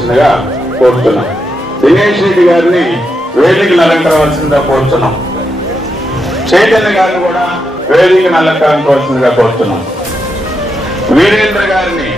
అలంకరించవలసిందిగా కోరుతున్నాం. దినేష్ రెడ్డి గారిని వేదికను అలంకరించవలసిందిగా కోరుతున్నాం. చైతన్య గారిని కూడా వేదికను అలంకరించవలసిందిగా కోరుతున్నాం. వీరేంద్ర గారిని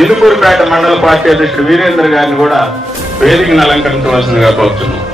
ఇందుకూరుపేట మండల పార్టీ అధ్యక్షుడు వీరేంద్ర గారిని కూడా వేదికను అలంకరించవలసిందిగా కోరుతున్నాం.